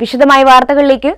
വിശദമായ വാർത്തകളിലേക്ക്.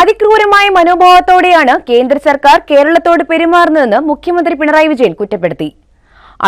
അതിക്രൂരമായ മനോഭാവത്തോടെയാണ് കേന്ദ്ര സർക്കാർ കേരളത്തോട് പെരുമാറുന്നതെന്ന് മുഖ്യമന്ത്രി പിണറായി വിജയൻ കുറ്റപ്പെടുത്തി.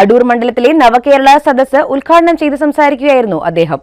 അടൂർ മണ്ഡലത്തിലെ നവകേരള സദസ്സ് ഉദ്ഘാടനം ചെയ്ത് സംസാരിക്കുകയായിരുന്നു അദ്ദേഹം.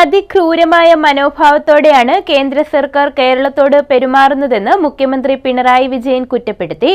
അതിക്രൂരമായ മനോഭാവത്തോടെയാണ് കേന്ദ്ര സർക്കാർ കേരളത്തോട് പെരുമാറുന്നതെന്ന് മുഖ്യമന്ത്രി പിണറായി വിജയൻ കുറ്റപ്പെടുത്തി.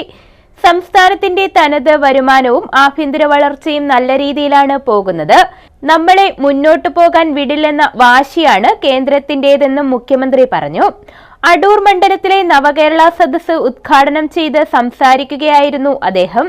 സംസ്ഥാനത്തിന്റെ തനത് വരുമാനവും ആഭ്യന്തര വളർച്ചയും നല്ല രീതിയിലാണ് പോകുന്നത്. നമ്മളെ മുന്നോട്ടു പോകാൻ വിടില്ലെന്ന വാശിയാണ് കേന്ദ്രത്തിന്റേതെന്നും മുഖ്യമന്ത്രി പറഞ്ഞു. അടൂർ മണ്ഡലത്തിലെ നവകേരള സദസ് ഉദ്ഘാടനം ചെയ്ത് സംസാരിക്കുകയായിരുന്നു അദ്ദേഹം.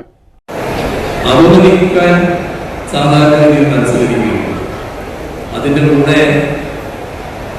അതിന്റെ കൂടെ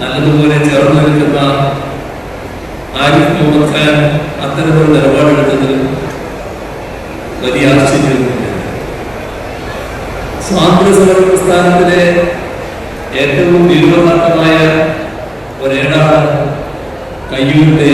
നല്ലതുപോലെ ചേർന്ന് നിൽക്കുന്ന ആരിഫ് അത്തരത്തിലുള്ള നിലപാടെടുത്തതിൽ വലിയ ആശ്ചര്യമൊന്നുമില്ല സ്വാതന്ത്ര്യ പ്രസ്ഥാനത്തിലെ ഏറ്റവും വീരോദാത്തമായ ഒരേടാണ് കയ്യൂരിലെ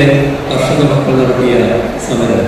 കർഷക മക്കൾ നടത്തിയ സമരം.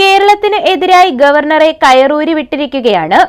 കേരളത്തിന് എതിരായി ഗവർണറെ കയറൂരി വിട്ടിരിക്കുകയാണ്.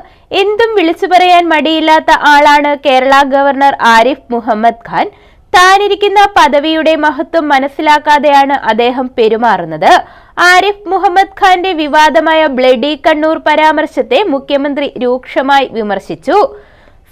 എന്തും വിളിച്ചു പറയാൻ മടിയില്ലാത്ത ആളാണ് കേരള ഗവർണർ ആരിഫ് മുഹമ്മദ് ഖാൻ. താനിരിക്കുന്ന പദവിയുടെ മഹത്വം മനസ്സിലാക്കാതെയാണ് അദ്ദേഹം പെരുമാറുന്നത്. ആരിഫ് മുഹമ്മദ് ഖാന്റെ വിവാദമായ ബ്ലഡി കണ്ണൂർ പരാമർശത്തെ മുഖ്യമന്ത്രി രൂക്ഷമായി വിമർശിച്ചു.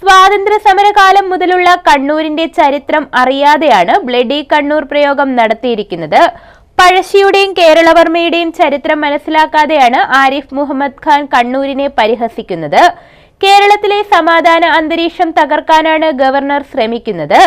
സ്വാതന്ത്ര്യ സമരകാലം മുതലുള്ള കണ്ണൂരിന്റെ ചരിത്രം അറിയാതെയാണ് ബ്ലഡി കണ്ണൂർ പ്രയോഗം നടത്തിയിരിക്കുന്നത്. പഴശ്ശിയുടെയും കേരളവർമ്മയുടെയും ചരിത്രം മനസ്സിലാക്കാതെയാണ് ആരിഫ് മുഹമ്മദ് ഖാൻ കണ്ണൂരിനെ പരിഹസിക്കുന്നത്. കേരളത്തിലെ സമാധാന അന്തരീക്ഷം തകർക്കാനാണ് ഗവർണർ ശ്രമിക്കുന്നത്.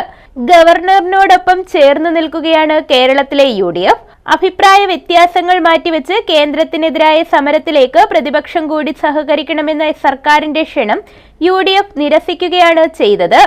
ഗവർണറിനോടൊപ്പം ചേർന്ന് നിൽക്കുകയാണ് കേരളത്തിലെ യു ഡി എഫ് അഭിപ്രായ വ്യത്യാസങ്ങൾ മാറ്റിവെച്ച് കേന്ദ്രത്തിനെതിരായ സമരത്തിലേക്ക് പ്രതിപക്ഷം കൂടി സഹകരിക്കണമെന്ന സർക്കാരിന്റെ ക്ഷണം യു ഡി എഫ് നിരസിക്കുകയാണ് ചെയ്തത്.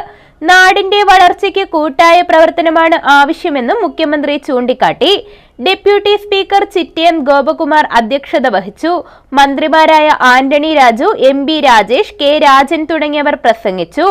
നാടിന്റെ വളർച്ചയ്ക്ക് കൂട്ടായ പ്രവർത്തനമാണ് ആവശ്യമെന്നും മുഖ്യമന്ത്രി ചൂണ്ടിക്കാട്ടി. ഡെപ്യൂട്ടി സ്പീക്കർ ചിറ്റിയം ഗോപകുമാർ അധ്യക്ഷത വഹിച്ചു. മന്ത്രിമാരായ Antony Raju M B Rajesh K Rajan തുടങ്ങിയവർ പ്രസംഗിച്ചു.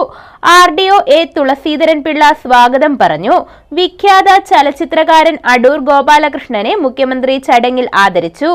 R D O A Thulaseedharan Pillai സ്വാഗതം പറഞ്ഞു. വിഖ്യാത ചലച്ചിത്രകാരൻ അടൂർ ഗോപാലകൃഷ്ണനെ മുഖ്യമന്ത്രി ചടങ്ങിൽ ആദരിച്ചു.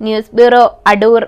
News bureau Adoor.